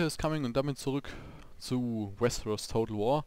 Winter is Coming und damit zurück zu Westeros Total War.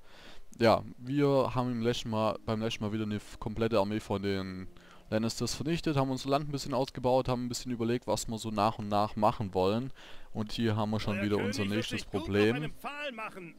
Ja, wir haben im letzten Mal, beim letzten Mal wieder eine komplette Armee von den Lannisters vernichtet, haben unser Land ein bisschen ausgebaut, haben ein bisschen überlegt, was wir so nach und nach machen wollen. Und hier haben wir schon Euer wieder König unser nächstes Problem. machen.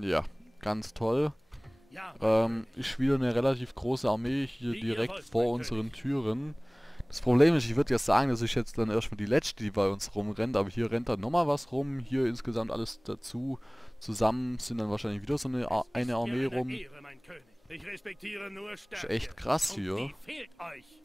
Ja, ganz toll. Ja, Ähm, ist wieder eine relativ große Armee hier direkt vor unseren. Türen. Das Problem ist, ich würde ja sagen, das ist jetzt dann erstmal die letzte, die bei uns rumrennt, aber hier rennt dann nochmal was rum, hier insgesamt alles dazu. Zusammen sind dann wahrscheinlich wieder so eine, Ar eine ist Armee rum. Ich Stärke. echt krass hier. Die fehlt euch.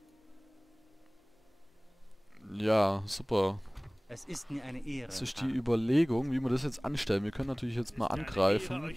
Ja, super. Es ist mir eine Ehre. Das ist die. Überlegung, wie wir das jetzt anstellen. Wir können natürlich jetzt mal ist angreifen.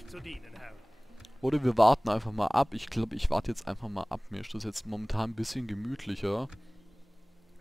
Oder wir warten einfach mal ab. Ich glaube, ich warte jetzt einfach mal ab. Mir ist das jetzt momentan ein bisschen gemütlicher.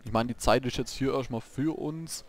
Ich meine, die Zeit ist jetzt hier erstmal für uns.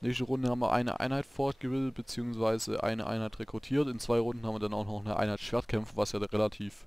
Nächste Runde haben wir eine Einheit fortgebildet, beziehungsweise eine Einheit rekrutiert. In zwei Runden haben wir dann auch noch eine Einheit Schwertkämpfer, was ja relativ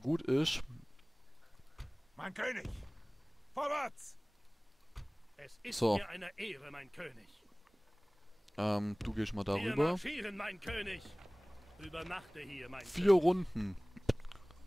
gut ist. Mein König! Vorwärts! Es ist So. mir eine Ehre, mein König. Ähm, du gehst mal darüber. hier, Vier. Runden.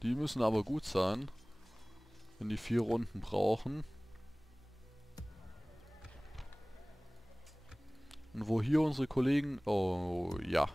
Die müssen aber gut sein. Wenn die vier Runden brauchen. Und wo hier unsere Kollegen... Oh, ja.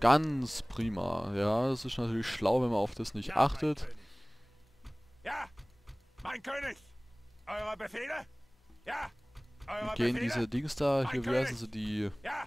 Ganz prima. Ja, es ist natürlich schlau, wenn man auf das nicht Ja, mein achtet. König. Ja! Mein König! Eure Befehle? Ja! Eure Gehen Befehle? diese Dings da, Mein hier, wie heißen König. sie, die Ja!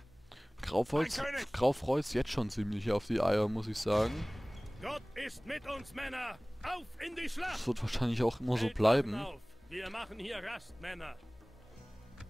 Graufreuz, Mein. Graufreuz jetzt schon ziemlich auf die Eier, muss ich sagen. Gott ist mit uns, Männer. Auf in die Schlacht. Das wird wahrscheinlich auch immer so bleiben. Wir machen hier Rast, Männer.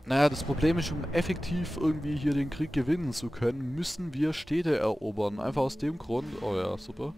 Naja, das Problem ist, um effektiv irgendwie hier den Krieg gewinnen zu können, müssen wir Städte erobern. Einfach aus dem Grund, oh ja, super.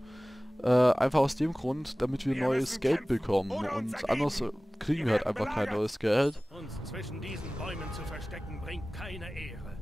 Äh, einfach aus dem Grund, damit wir Wir neues Geld kämpfen bekommen. Und anders kriegen Wir halt einfach kein neues Geld. Uns zwischen diesen Bäumen zu verstecken, bringt keine Ehre.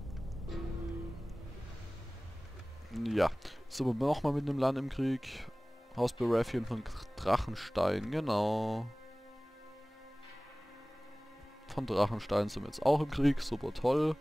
Ja, sind wir nochmal mit einem Land im Krieg. Haus Baratheon von Drachenstein, genau. Von Drachenstein sind wir jetzt auch im Krieg, super toll.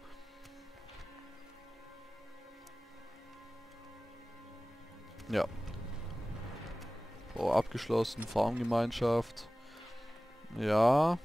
Ja. Bau abgeschlossen, Farmgemeinschaft. Ja.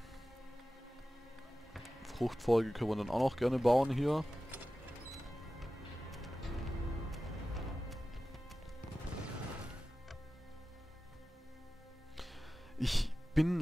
Fruchtfolge können wir dann auch noch gerne bauen hier.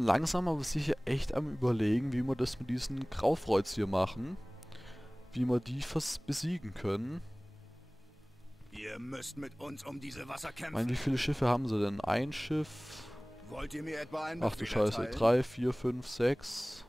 Langsam aber sicher echt am überlegen, wie wir das mit diesen Graufreuz hier machen. Wie wir die vers besiegen können. Ihr müsst mit uns um diese Wasser kämpfen. meine, wie viele Schiffe haben sie denn? Ein Schiff. Wollt ihr mir etwa einen Ach du Scheiße. erteilen? Drei, vier, fünf, sechs.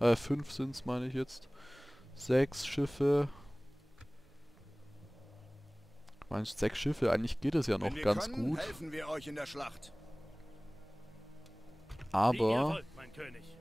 Äh, fünf sind's, meine ich jetzt. Sechs Schiffe. Ich meine, sechs Schiffe, eigentlich geht es ja noch ganz können, gut. helfen wir euch in der Schlacht. Aber wollt, mein König.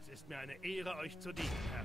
Es ist mir eine Ehre, euch zu dienen, Herr.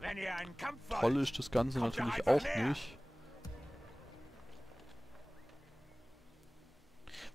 Wenn ihr einen Kampf wollt, toll ist das Ganze natürlich auch näher. nicht.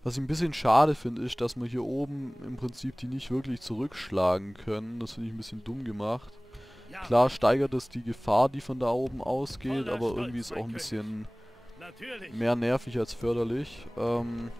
Was ich ein bisschen schade finde, ist, dass wir hier oben im Prinzip die nicht wirklich zurückschlagen können. Das finde ich ein bisschen dumm gemacht. Klar steigert es die Gefahr, die von da oben ausgeht, aber irgendwie ist auch ein bisschen natürlich. mehr nervig als förderlich. Ähm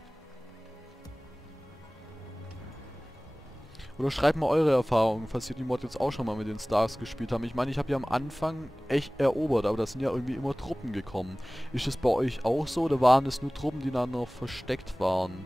Oder schreibt mal eure Erfahrungen, falls ihr die Mod jetzt auch schon mal mit den Stars gespielt haben. Ich meine, ich habe ja am Anfang echt erobert, aber da sind ja irgendwie immer Truppen gekommen. Ist es bei euch auch so oder waren es nur Truppen, die dann noch versteckt waren?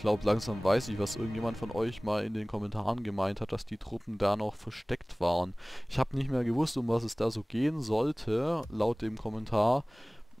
Glaube, langsam weiß ich, was irgendjemand von euch mal in den Kommentaren gemeint hat, dass die Truppen da noch versteckt waren. Ich habe nicht mehr gewusst, um was es da so gehen sollte, laut dem Kommentar.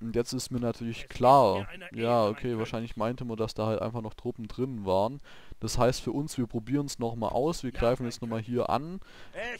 Und jetzt ist mir natürlich klar. Ja, okay, wahrscheinlich meinte man, dass da halt einfach noch Truppen drin waren. Das heißt für uns, wir probieren es nochmal aus. Wir greifen jetzt nochmal hier an,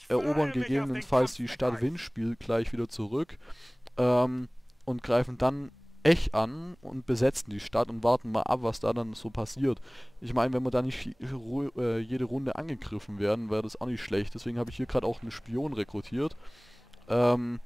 erobern gegebenenfalls die Stadt. Windspiel gleich wieder zurück. Ähm, und greifen dann Ech an und besetzen die Stadt und warten mal ab, was da dann so passiert. Ich meine, wenn wir da nicht ru- äh, jede Runde angegriffen werden, wäre das auch nicht schlecht. Deswegen habe ich hier gerade auch einen Spion rekrutiert. Ähm,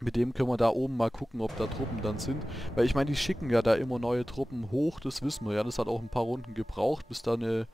mit dem können wir da oben mal gucken, ob da Truppen dann sind. Weil ich meine, die schicken ja da immer neue Truppen hoch, das wissen wir ja. Das hat auch ein paar Runden gebraucht, bis da eine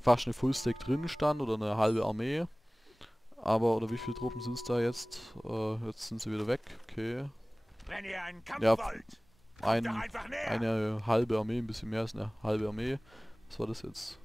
fast eine Fullstack drin stand oder eine halbe Armee. Aber, oder wie viele Truppen sind es da jetzt? Äh, jetzt sind sie wieder weg, okay. Wenn ihr einen Kampf Ja, wollt, Ein, eine halbe Armee, ein bisschen mehr als eine halbe Armee. Was war das jetzt?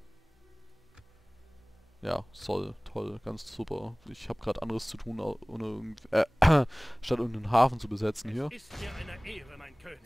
Ja, soll, toll, ganz super. Ich habe gerade anderes zu tun, ohne irgend, äh, statt irgendeinen Hafen zu besetzen hier. Es ist mir eine Ehre, mein König.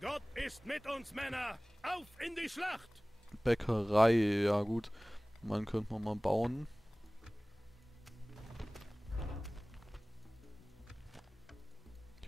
Gott ist mit uns, Männer. Auf in die Schlacht! Bäckerei, ja gut. Man könnte man mal bauen.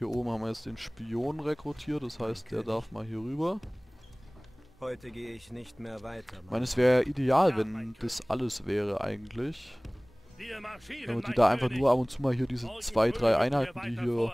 Hier oben haben wir jetzt den Spion rekrutiert, das heißt, der darf mal hier rüber. Heute gehe ich nicht mehr weiter. Ich meine, es wäre ideal, wenn das alles wäre eigentlich. Wenn wir die da einfach nur ab und zu mal hier diese zwei, drei Einheiten, die hier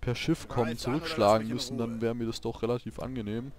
per Schiff kommen, zurückschlagen müssen, dann wäre mir das doch relativ angenehm.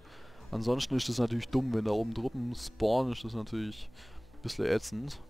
Ansonsten ist das natürlich dumm, wenn da oben Truppen spawnen, ist das natürlich ein bisschen ätzend.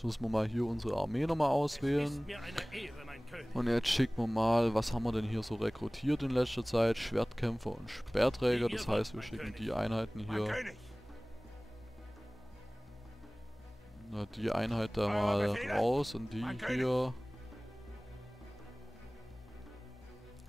Jetzt müssen wir mal hier unsere Armee nochmal auswählen. Und jetzt schicken wir mal, was haben wir denn hier so rekrutiert in letzter Zeit? Schwertkämpfer und Speerträger, ihr das heißt wir schicken die Einheiten hier, na, die Einheit da Eure mal raus und die hier.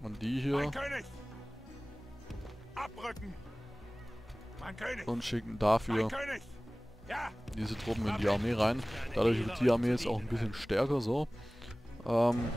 Und die hier. Und schicken dafür diese Truppen in die Armee rein. Dadurch wird die Armee jetzt auch ein bisschen stärker so. Ähm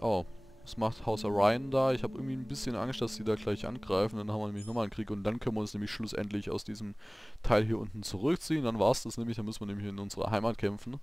oh, was macht Haus Orion da? Ich habe irgendwie ein bisschen Angst, dass sie da gleich angreifen. Dann haben wir nämlich nochmal einen Krieg und dann können wir uns nämlich schlussendlich aus diesem Teil hier unten zurückziehen. Dann war es das nämlich, dann müssen wir nämlich in unserer Heimat kämpfen.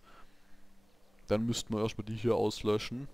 Dann müssten wir erstmal die hier auslöschen.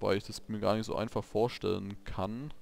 Weil ich das mir gar nicht so einfach vorstellen kann.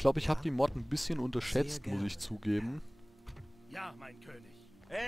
Glaube, ich habe die Mod ein bisschen unterschätzt, muss ich zugeben. Ja, mein König.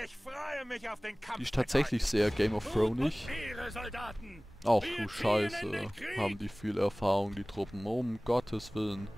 ich freue mich auf den Kampf. Die ist tatsächlich sehr Game of Soldaten. Ach du Scheiße, haben die viel Erfahrung, die Truppen. Um Gottes Willen.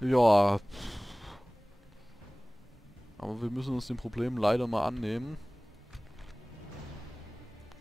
Ja. Aber wir müssen uns dem Problem leider mal annehmen.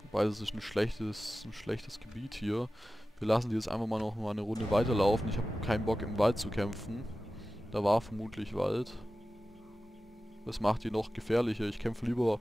Wobei das ist ein schlechtes, ein schlechtes Gebiet hier. Wir lassen die jetzt einfach mal noch mal eine Runde weiterlaufen. Ich habe keinen Bock im Wald zu kämpfen. Da war vermutlich Wald. Das macht die noch gefährlicher. Ich kämpfe lieber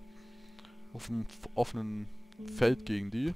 auf dem offenen Feld gegen die.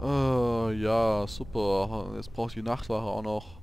Äh, ja, super. Jetzt braucht die Nachtwache auch noch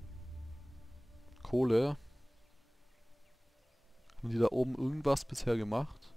Kohle. Haben die da oben irgendwas bisher gemacht?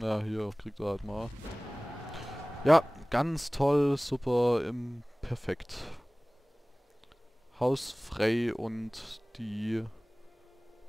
Ja, hier kriegt er halt mal. Ja, ganz toll, super, im perfekt. Haus Frey und die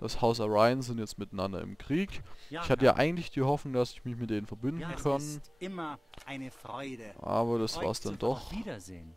das Haus Orion sind jetzt miteinander im Krieg. Ich hatte ja Herr. eigentlich die Hoffnung, dass ich mich mit denen verbünden ja, kann, ist immer eine Freude. aber das euch war's dann doch. Wiedersehen.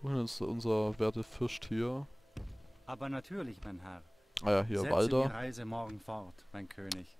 Wohin ist unser werte Fürst hier? Aber natürlich, mein Herr. Ah ja, hier Setze die Walder. Reise morgen fort, mein König.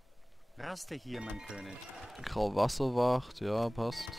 Raste hier, mein König. Grauwasserwacht, ja, passt.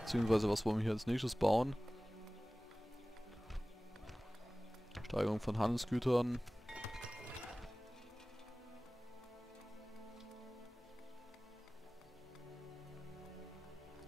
Beziehungsweise, was wollen wir hier als nächstes bauen? Steigerung von Handelsgütern.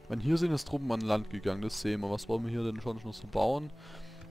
Wenn hier sind jetzt Truppen an Land gegangen, das sehen wir. Was wollen wir hier denn schon noch so bauen?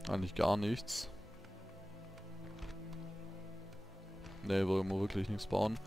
Eigentlich gar nichts. Ne, wollen wir wirklich nichts bauen.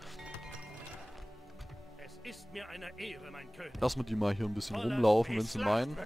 Es ist mir eine Ehre, mein König. Lass mal die mal hier ein bisschen Voller rumlaufen, wenn sie meinen.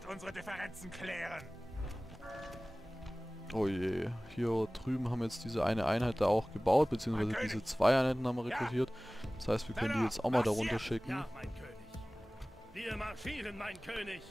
Oh je, hier drüben haben wir jetzt diese eine Einheit da auch gebaut, beziehungsweise diese zwei Einheiten haben wir rekrutiert. Das heißt, wir können die jetzt auch mal darunter schicken. Ja.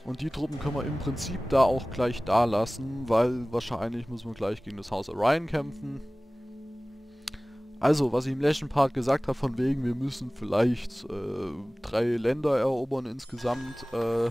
Und die Truppen können wir im Prinzip da auch gleich da lassen, weil wahrscheinlich müssen wir gleich gegen das Haus Orion kämpfen. Also, was ich im letzten Part gesagt habe, von wegen, wir müssen vielleicht äh, drei Länder erobern insgesamt, äh,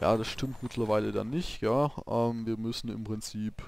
ja, das stimmt mittlerweile dann nicht, ja. Ähm, wir müssen im Prinzip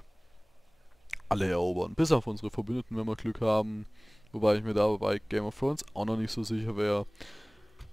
alle erobern, bis auf unsere Verbündeten, wenn wir Glück haben. Wobei ich mir da bei Game of Thrones auch noch nicht so sicher wäre.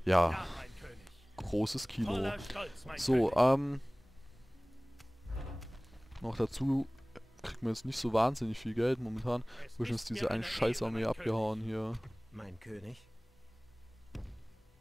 Ja, großes Kino. Stolz, So, ähm... Noch dazu kriegt man jetzt nicht so wahnsinnig viel Geld momentan. Wo ist diese eine Scheißarmee abgehauen hier? Mein König.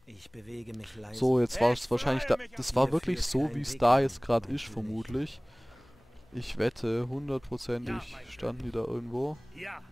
Ich bewege mich leise. So, jetzt war es wahrscheinlich da, das war wirklich so, wie es da jetzt gerade ist, vermutlich. Ich wette, hundertprozentig standen die da irgendwo. Ja.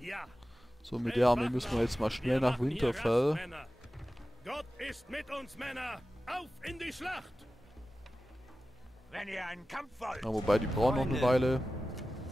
Ja. So, mit der Armee müssen wir jetzt mal schnell nach Winterfell. Gott ist mit uns, Männer. Auf in die Schlacht. Wenn ihr einen Kampf wollt. Ja, wobei, die brauchen noch eine. Weile.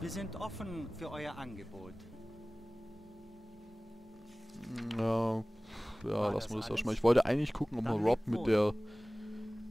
Wir sind offen für euer Angebot. Hm, Ja, ja lassen wir das erstmal. Ich wollte eigentlich gucken, ob wir Rob mit der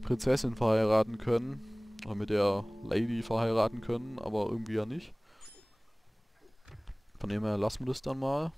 Prinzessin verheiraten können. Oder mit der Lady verheiraten können, aber irgendwie ja nicht. Von dem her lassen wir das dann mal.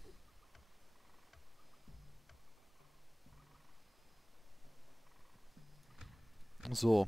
So.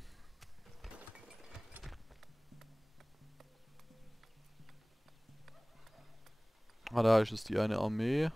Ah, da ist es die eine Armee.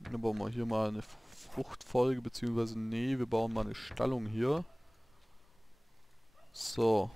Dann bauen wir hier mal eine Fruchtfolge, beziehungsweise nee, wir bauen mal eine Stallung hier. So.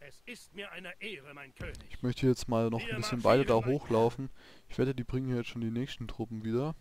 Es ist mir eine Ehre, mein König. Ich möchte jetzt mal noch Wir ein bisschen weiter da hochlaufen. Ich wette, die bringen hier jetzt schon die nächsten Truppen wieder.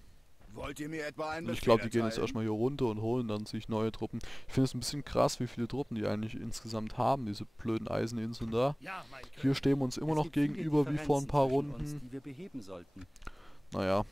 Wollt ihr mir etwa einen ich glaube, die gehen jetzt erstmal hier runter und holen dann sich neue Truppen. Ich finde es ein bisschen krass, wie viele Truppen die eigentlich insgesamt haben, diese blöden Eiseninseln da. Hier stehen wir uns immer noch gegenüber wie vor ein paar Uns, Runden. sollten. Naja.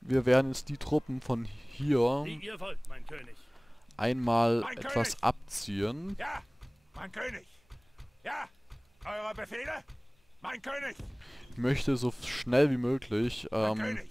Wir werden jetzt die Truppen von hier wollt, mein König. einmal Mein etwas König! abziehen. Ja, mein König. Ja, eure Befehle? Mein König. Ich möchte so schnell wie möglich ähm, König.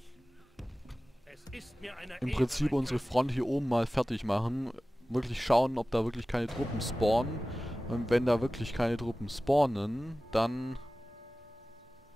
Es ist mir eine im Ehre, Prinzip mein unsere. Front hier oben mal fertig machen. Wirklich schauen, ob da wirklich keine Truppen spawnen. Und wenn da wirklich keine Truppen spawnen, dann...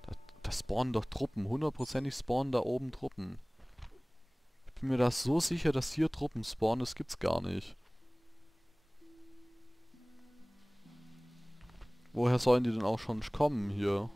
Da, da spawnen doch Truppen. Hundertprozentig spawnen da oben Truppen. Ich bin mir da so sicher, dass hier Truppen spawnen. Das gibt's gar nicht. Woher sollen die denn auch schon kommen hier?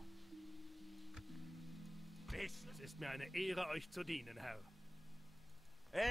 Es ist mir eine Ehre, euch zu dienen, Herr.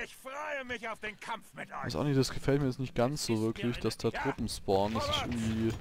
Ich freue mich auf den Kampf mit euch. Weiß auch nicht, das gefällt mir jetzt nicht ganz so wirklich, dass da. Truppen spawnen. Das ist irgendwie...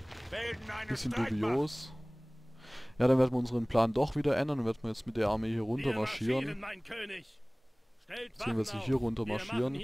Eine bisschen dubios. Ja, dann werden wir unseren Plan doch wieder ändern und werden wir jetzt mit der Armee hier runter Wir marschieren. Stellt Beziehungsweise Waffen hier runter Wir marschieren.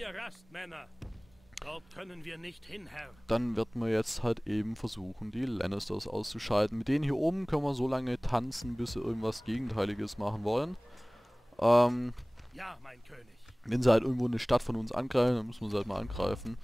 Dort können wir nicht hin, Herr. Dann werden wir jetzt halt eben versuchen, die Lannisters auszuschalten. Mit denen hier oben können wir so lange tanzen, bis sie irgendwas Gegenteiliges machen wollen. Ähm, Ja, mein König. wenn sie halt irgendwo eine Stadt von uns angreifen, dann müssen wir sie halt mal angreifen.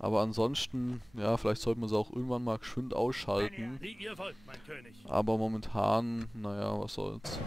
Aber ansonsten, ja, vielleicht sollten wir sie auch irgendwann mal geschwind ausschalten. Wollt. Aber momentan, naja, was soll's.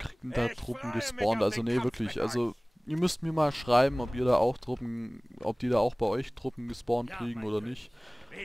Ich krieg denn da Truppen gespawnt, also nee, wirklich, also ihr müsst mir mal schreiben, ob ihr da auch Truppen, ob die da auch bei euch Truppen gespawnt kriegen oder nicht.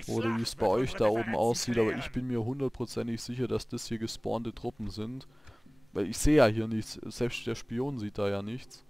Oder wie es bei euch da oben aussieht, aber ich bin mir hundertprozentig sicher, dass das hier gespawnte Truppen sind. Weil ich sehe ja hier nichts, selbst der Spion sieht da ja nichts.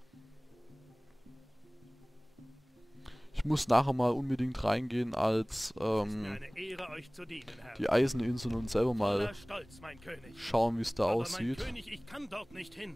Ich muss nachher mal unbedingt reingehen als ähm, eine Ehre, euch zu dienen, Herr. die Eiseninseln und selber mal Stolz, mein König. schauen, wie es da aber aussieht. mein König, ich kann dort nicht hin.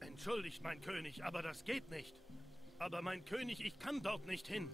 Entschuldigt, mein König, aber das geht nicht. Aber mein König, ich kann dort nicht hin.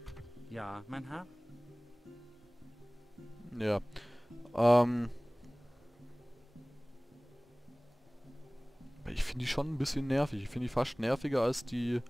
Ja, mein Herr? Ja. Ähm. Ich finde die schon ein bisschen nervig. Ich finde die fast nerviger als die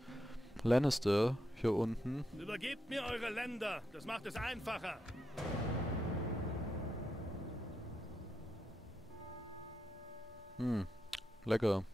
Lannister hier unten. Übergebt mir eure Länder, das macht es einfacher. Hm. Lecker.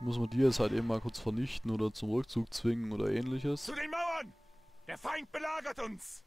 Muss man die jetzt halt eben mal kurz vernichten oder zum Rückzug zwingen oder ähnliches. Zu den Mauern! Der Feind belagert uns!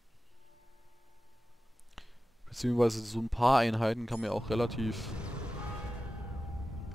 Beziehungsweise so ein paar Einheiten kann man ja auch relativ...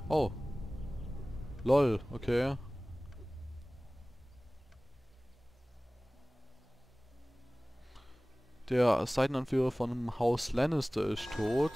Oh. Lol, okay. Der Seitenanführer von Haus Lannister ist tot.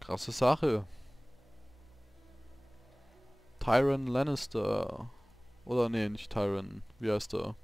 Krasse Sache. Tyron Lannister. Oder nee, nicht Tyron. Wie heißt er?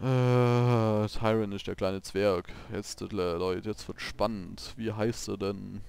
Äh, Tyron ist der kleine Zwerg. Jetzt, äh, Leute, jetzt wird spannend. Wie heißt er denn?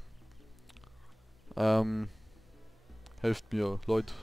Ähm, helft mir, Leute.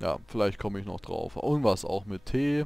Ja, vielleicht komme ich noch drauf. Irgendwas auch mit T.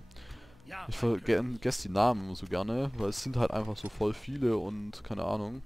Ich vergesse die Namen immer so gerne, weil es sind halt einfach so voll viele und keine Ahnung.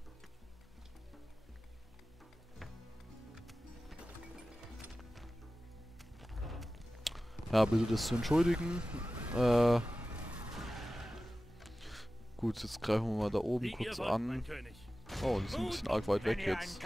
Ja, bitte das zu entschuldigen. Äh, gut, jetzt greifen wir mal da oben Wie kurz wollt, an. Oh, die sind ein bisschen arg weit Wenn weg jetzt.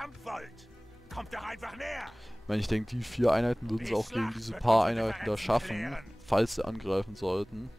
näher. Ich denke, die vier Einheiten würden es Die auch gegen diese paar Einheiten da schaffen, klären. falls sie angreifen sollten.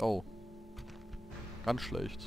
Oh. Ganz schlecht.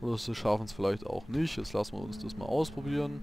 Oder sie schaffen es vielleicht auch nicht. Jetzt lassen wir uns das mal ausprobieren.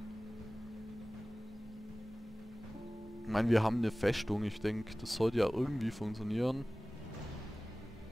Ich meine, wir haben eine Festung. Ich denke, das sollte ja irgendwie funktionieren.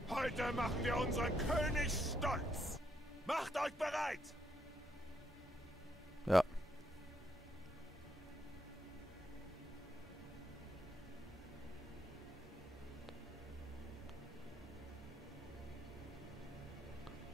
Heute machen wir unseren König stolz. Macht euch bereit. Ja.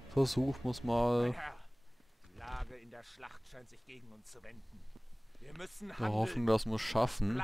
Versuchen wir's mal. Herr, die Lage in der Schlacht scheint sich gegen uns zu wenden. Wir hoffen, dass wir es schaffen.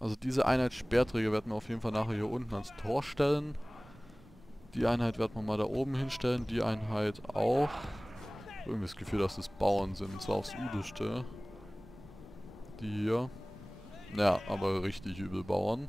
Also diese Einheit Sperrträger werden wir auf jeden Fall nachher hier unten ans Tor stellen. Die Einheit werden wir mal da oben hinstellen. Die Einheit auch. Irgendwie das Gefühl, dass das Bauern sind. Zwar aufs Übelste. Die hier. Ja, aber richtig übel Bauern.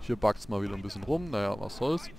Hier backt's mal wieder ein bisschen rum. Naja, was soll's.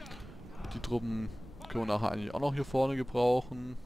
Die Truppen können wir nachher eigentlich auch noch hier vorne gebrauchen.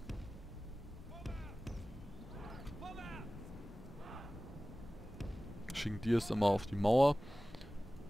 Schicken die jetzt immer auf die Mauer.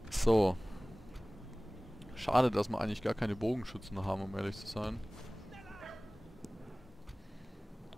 So. Schade, dass wir eigentlich gar keine Bogenschützen haben, um ehrlich zu sein.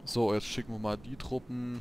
So, jetzt schicken wir mal die Truppen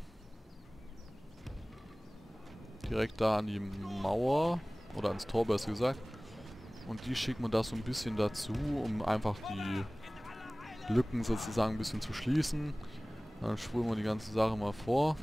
direkt da an die Mauer. Oder ans Tor, besser gesagt. Und die schicken wir da so ein bisschen dazu, um einfach die Lücken sozusagen ein bisschen zu schließen. Dann spulen wir die ganze Sache mal vor.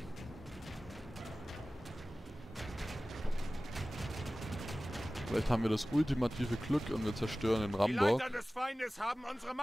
Vielleicht haben wir das ultimative Glück und wir zerstören den Mauern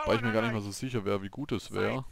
Weil ich mir gar nicht mal so sicher wäre, wie gut es wäre.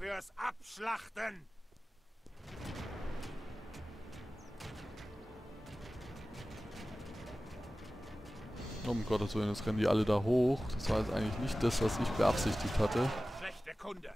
Um Gottes Willen, jetzt rennen die alle da hoch. Das war jetzt eigentlich nicht das, was ich beabsichtigt hatte. Schlechte Kunde.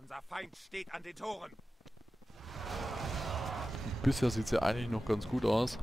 Unser Feind steht an den Toren. Bisher sieht es ja eigentlich noch ganz gut aus.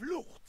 Verflucht.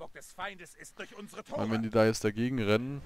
Rambock des Feindes ist durch unsere Tore. Weil wenn die da jetzt dagegen rennen...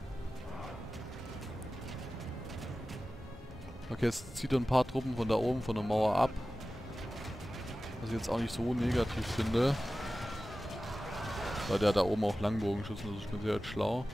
Okay, jetzt zieht er ein paar Truppen von da oben von der Mauer ab. Was ich jetzt auch nicht so negativ finde. Weil der da oben auch Langbogenschützen, das ist mir sehr schlau.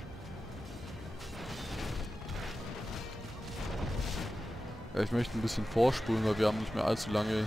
Ja, ich möchte ein bisschen vorspulen, weil wir haben nicht mehr allzu lange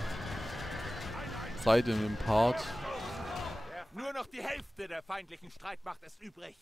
Zeit in dem Part. Nur noch die Hälfte der feindlichen Streitmacht ist übrig.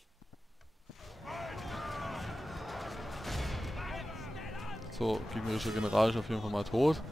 So, gegnerischer General ist auf jeden Fall mal tot.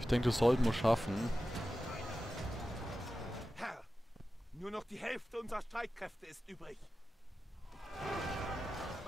Ich denke, das sollten wir schaffen. Herr, nur noch die Hälfte unserer Streitkräfte ist übrig.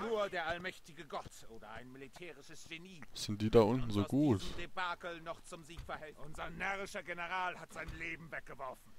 Nur der allmächtige Gott oder ein militärisches Genie Sind die da unten so gut? Debakel noch zum Sieg verhelfen. Unser närrischer General hat sein Leben weggeworfen.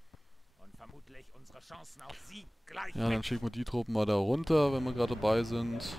Und vermutlich unsere Chancen auf Sieg gleich Ja, dann schicken wir die Truppen mal da runter, wenn wir gerade dabei sind.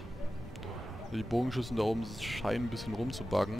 Die Bogenschützen da oben scheinen ein bisschen rumzubuggen.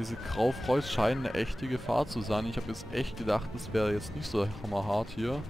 diese Graufreus scheinen eine echte Gefahr zu sein. Ich habe jetzt echt gedacht, das wäre jetzt nicht so hammerhart hier.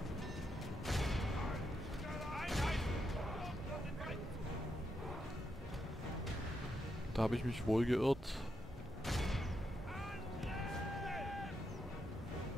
Da habe ich mich wohl geirrt.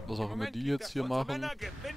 Was auch immer die jetzt hier machen. Wenn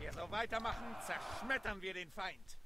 wir so weitermachen, zerschmettern wir den Feind.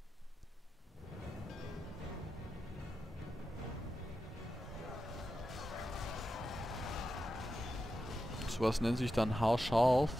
Sowas nennt sich dann haarscharf.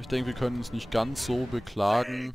Ich denke, wir können uns nicht ganz so beklagen.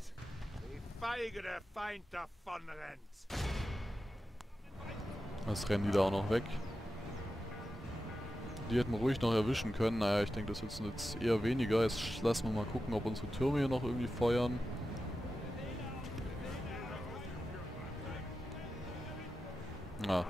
Jetzt rennen die da auch noch weg. Die hätten wir ruhig noch erwischen können. Naja, ich denke, das ist jetzt eher weniger. Jetzt lassen wir mal gucken, ob unsere Türme hier noch irgendwie feuern. Na.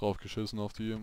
Drauf geschissen auf die.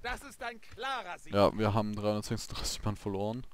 Das ist ein klarer Sieg. Ja, wir haben 336 Mann verloren.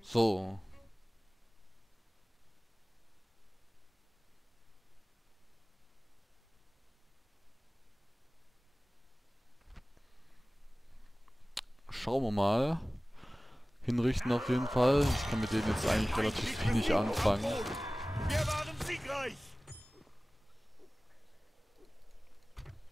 So. Schauen wir mal. Hinrichten auf jeden Fall. Ich kann mit denen jetzt eigentlich relativ wenig anfangen. Wir waren siegreich.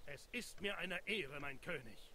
Es ist mir eine Ehre, mein König.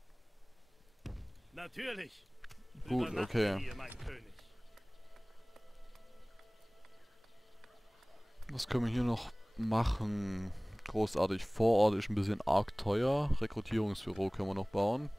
Natürlich. Gut, okay. Hier. Was können wir hier noch machen? Großartig. Vorort ist ein bisschen arg teuer. Rekrutierungsbüro können wir noch bauen.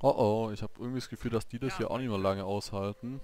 Oh oh, ich habe irgendwie das Gefühl, dass die das hier auch nicht mehr lange aushalten.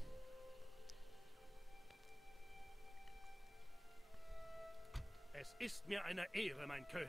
Es ist mir eine Ehre, mein König.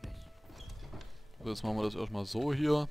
So, jetzt machen wir das erstmal so hier.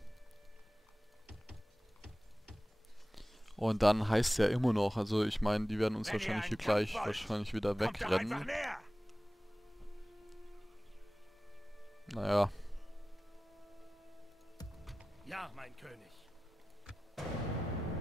Und dann heißt es ja immer noch, also ich meine, die werden uns Wenn wahrscheinlich hier gleich wollt, wahrscheinlich wieder wegrennen. Naja, Ja.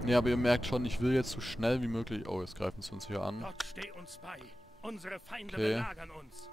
Ja, aber ihr merkt schon, ich will jetzt so schnell wie möglich... Oh, jetzt greifen sie uns hier an. Gott steh uns bei. Unsere Feinde Okay. belagern uns.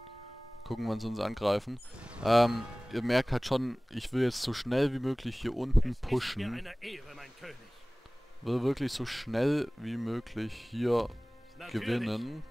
gucken, wann sie uns angreifen. Ähm, ihr merkt halt schon, ich will jetzt so schnell wie möglich hier unten Es pushen. Ehre. Will wirklich so schnell wie möglich hier Natürlich. gewinnen.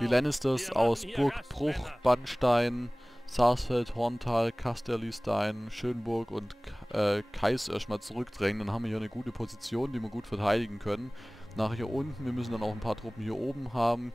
Die. Lannisters aus Burg Bruch. Bannstein, Sarsfeld, Horntal, Casterlystein, Schönburg und äh, Kais erstmal zurückdrängen. Dann haben wir hier eine gute Position, die wir gut verteidigen können. Nach hier unten, wir müssen dann auch ein paar Truppen hier oben haben.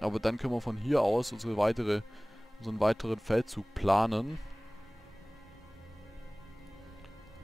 Aber dann können wir von hier aus unsere weitere, unseren weiteren Feldzug planen.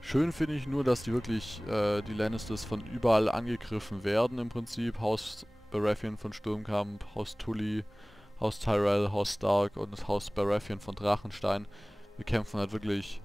Schön finde ich nur, dass die wirklich, äh, die Lannisters von überall angegriffen werden im Prinzip. Haus Baratheon von Sturmkamp, Haus Tully, Haus Tyrell, Haus Stark und das Haus Baratheon von Drachenstein. Wir kämpfen halt wirklich,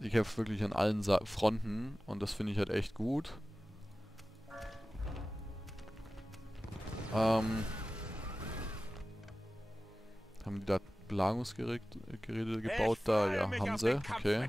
die kämpfen wirklich an allen Sa Fronten und das finde ich halt echt gut. Ähm, haben die da Belagungsgeräte Geräte gebaut? Da, ja, haben sie. Okay.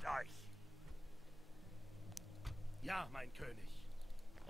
Ja, mein König.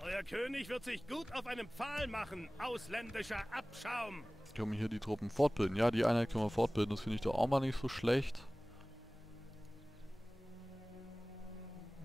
Euer König wird sich gut auf einem Pfahl machen. Ausländischer Abschaum. Können wir hier die Truppen fortbilden? Ja, die Einheit können wir fortbilden. Das finde ich doch auch mal nicht so schlecht.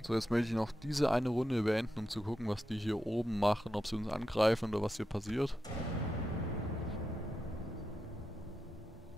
So, jetzt möchte ich noch diese eine Runde beenden, um zu gucken, was die hier oben machen, ob sie uns angreifen oder was hier passiert.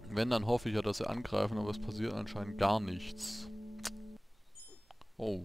Wenn, dann hoffe ich ja, dass sie angreifen, aber es passiert anscheinend gar nichts. Oh.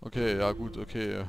Okay, ja gut, okay.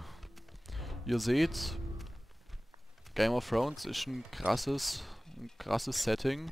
Ihr seht, Game of Thrones ist ein krasses, ein krasses Setting.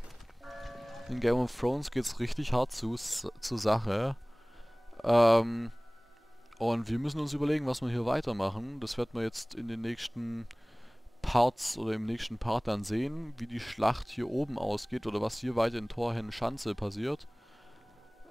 In Game of Thrones geht's richtig hart zu, zur Sache. Ähm, und wir müssen uns überlegen, was wir hier weitermachen. Das werden wir jetzt in den nächsten Parts oder im nächsten Part dann sehen, wie die Schlacht hier oben ausgeht oder was hier weiter in Torhen Schanze passiert.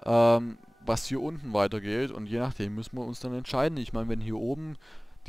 Ähm, was hier unten weitergeht und je nachdem müssen wir uns dann entscheiden. Ich meine, wenn hier oben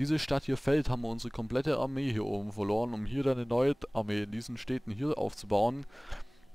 diese Stadt hier fällt, haben wir unsere komplette Armee hier oben verloren, um hier dann eine neue Armee in diesen Städten hier aufzubauen.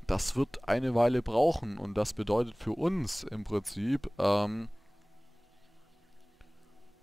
Das wird eine Weile brauchen und das bedeutet für uns im Prinzip, ähm,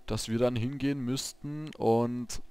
dass wir dann hingehen müssten und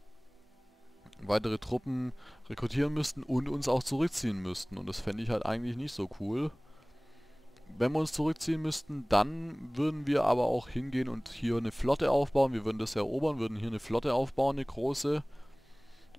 weitere Truppen rekrutieren müssten und uns auch zurückziehen müssten. Und das fände ich halt eigentlich nicht so cool. Wenn wir uns zurückziehen müssten, dann würden wir aber auch hingehen und hier eine Flotte aufbauen. Wir würden das erobern, würden hier eine Flotte aufbauen, eine große.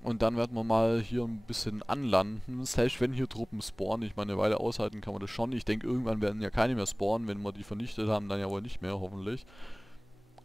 Und dann werden wir mal hier ein bisschen anlanden. Selbst wenn hier Truppen spawnen, ich meine, eine Weile aushalten kann man das schon. Ich denke, irgendwann werden ja keine mehr spawnen. Wenn wir die vernichtet haben, dann ja wohl nicht mehr, hoffentlich.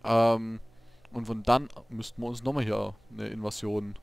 Ähm, und von dann müssten wir uns nochmal hier eine Invasion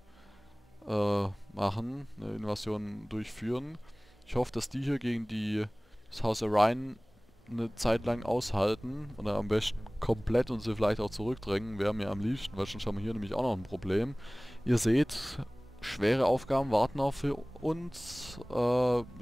äh, machen. Eine Invasion durchführen. Ich hoffe, dass die hier gegen die das Haus Orion eine Zeit lang aushalten. Oder am besten komplett und sie vielleicht auch zurückdrängen. Wäre mir am liebsten, weil sonst haben wir hier nämlich auch noch ein Problem. Ihr seht, schwere Aufgaben warten auch für uns, äh,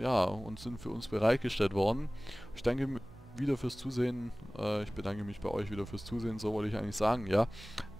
ja, und sind für uns bereitgestellt worden. Ich danke wieder fürs Zusehen, äh, ich bedanke mich bei euch wieder fürs Zusehen, so wollte ich eigentlich sagen, ja.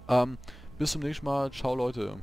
Ähm, bis zum nächsten Mal, ciao Leute.